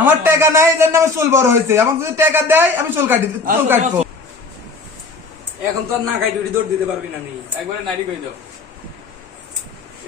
আমার টাকা নাই এর নামে চুল বড় হয়েছে। আমাকে যদি টাকা দেয় আমি চুল কাটি চুল কাটবো। এখন তো আর না দৌড় দিতে পারবি না নি একবারে নারী কই দাও।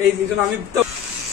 এই দুজন আমি তো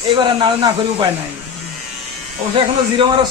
এইবার আর না না করে উপায় নাই। অবশ্য এখনও জিরো মারা।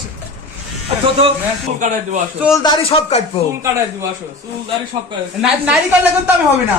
তো তো চুল কাটাই দিব আসো। চুল দাড়ি সব কাটবো। চুল কাটাই দিব আসো। চুল দাড়ি সব কাটাই নারী করলে কিন্তু আমি হবে না।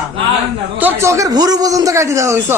তোর চোখের ভুরু পর্যন্ত কাটি দেওয়া হয়েছ।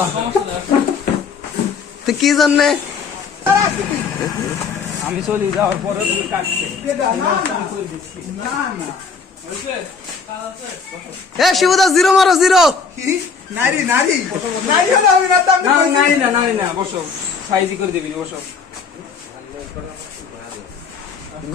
তুই কি জন্যে? আমি চলি যাওয়ার পরে তুমি কাটছে এ শিবদাস জিরো মারো জিরো। নারী নারী। নারী হলে হবে না না। নারী না নারী না বসো। সাইজি করে দিবি বসো।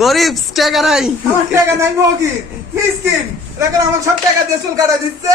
গরিব টাকা নাই আমার টাকা নাই গো কি? মিসকিন। দেখেন আমার সব টাকা দিয়ে চুল কাটা দিচ্ছে।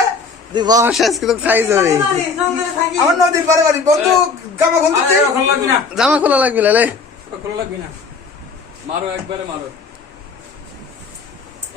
তুই বয়স আজকে তো সাইজ হবে। আমার নদীর পারে বাড়ি বন্ধু খুলতে এখন লাগবি না। জামা খোলা লাগবে লে। খোলা লাগবি না। মারো একবারে মারো।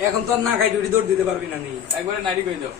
এখন তো আর না খাই দৌড় দিতে পারবি না নি একবারে নারী কই দাও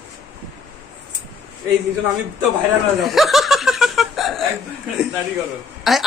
এই দুজন আমি তো ভাইরাল হয়ে যাব।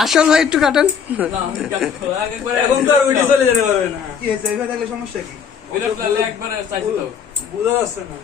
আসল ভাই একটু কাটেন। না আমি কাটবো না, একবারে এখন তো আর উঠে চলে যেতে পারবে না। কি হয়েছে? থাকলে সমস্যা কি? বিরাট একবারে চাইছি দাও বোঝা যাচ্ছে না।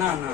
না না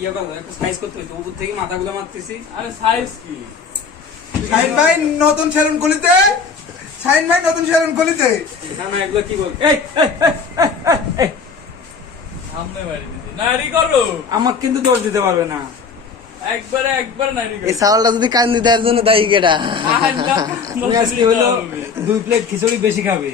ইয়ে কথা একটা সাইজ করতে হইতো উপর থেকে মাথাগুলো মারতেছি। আরে সাইজ কি? শাহিন ভাই নতুন সেলুন খুলিতে? শাহিন ভাই নতুন সেলুন খুলিতে? না না এগুলো কি বল এই সামনে বাড়ি করো আমাকে কিন্তু দোষ দিতে পারবে না। একবারে একবারে নারী এই চাউলটা যদি কান্দি দেওয়ার জন্য দায়ী কেটা আজকে হলো দুই প্লেট খিচুড়ি বেশি খাবে।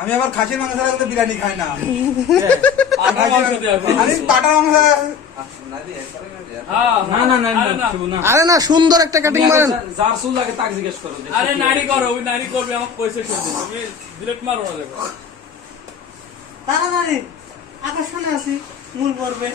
আমি আবার খাসির মাংস ছাড়া বিরিয়ানি খাই না। আধা মাংস দেওয়া আমি পাটার মাংস না না না আরে না। সুন্দর একটা কাটিং তুমি আগে মারেন। যার চুল লাগে তাকে জিজ্ঞেস করো আরে নারী করো ওই নারী করবে আমাকে পয়সা শুনতে তুমি ডিলেট মারো না দেখো। তাড়াতাড়ি আকর্ষণে আছি মূল পর্বে।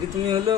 এটি তুমি হলো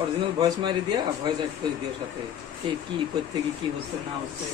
অরিজিনাল ভয়েস মারি দিয়া ভয়েস অ্যাড করে দিও সাথে কে কি করতে কি কি হচ্ছে না হচ্ছে?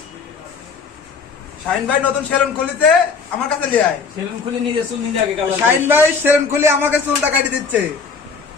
শাহিন ভাই নতুন সেলুন খুলিতে আমার কাছে লিয়ে আয়। সেলুন খুলে নিজে চুল নিজে আগে কালার শাহিন ভাই সেলুন খুলে আমাকে চুলটা কাটি দিচ্ছে।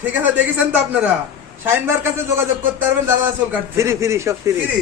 ঠিক আছে দেখেছেন তো আপনারা? শাহিন ভাইয়ের কাছে যোগাযোগ করতে পারবেন দাদা চুল কাটতে ফ্রি ফ্রি সব ফ্রি ফ্রি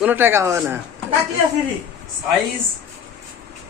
কোনো টাকা হবে না। ডাকলি আছি রে সাইজ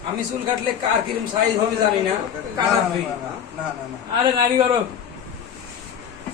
আমি চুল কাটলে কার কিরম সাইজ হবে জানি না। না, ফ্রি না, না, না। আরে নারী করো তুমি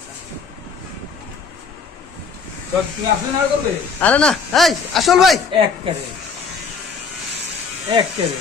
আসলে না করবে আরে না এই আসল ভাই এক কেরে এক কেরে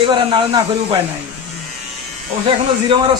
এবার আর না না করে উপায় নাই অবশ্য এখনও জিরো মারা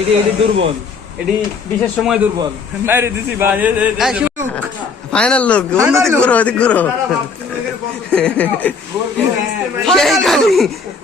এটি এটি দুর্বল এটি বিশেষ সময় দুর্বল নারী দিছি ভাই এই- এই- এই- ফাইনাল লোক উন্নতি করো করো সেই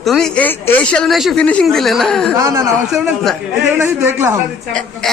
তুমি এই এই সেলুনে এসে ফিনিশিং দিলে না? না না না ওই সেলুনে এই সেলুনে আমি দেখলাম।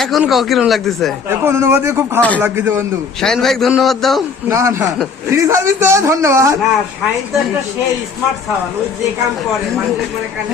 এখন কও কিরম লাগতেছে? এখন অনুভূতি খুব খারাপ লাগছে বন্ধু। শাহিন ভাই ধন্যবাদ দাও। না না ফ্রি সার্ভিস তো ধন্যবাদ। না শাইন তো একটা সেই স্মার্ট সাবান ওই যে কাম করে মানুষের মানে কানে।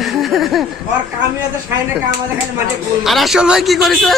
ওর কামই আছে শাইনের কাম আছে খালি মাঠে গোল আর আসল ভাই কি করেছে?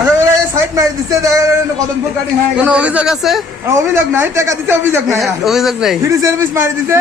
আগে সাইড মারি দিচ্ছে দেখা গেল কদম ফুল কাটিং হয়ে কোনো অভিযোগ আছে? অভিযোগ নাই টাকা দিতে অভিযোগ নাই। অভিযোগ নাই। ফ্রি সার্ভিস মারি দিছে।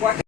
what